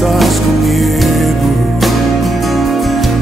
estás comigo,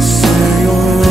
Senhor.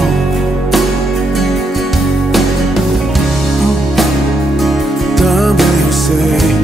Também sei.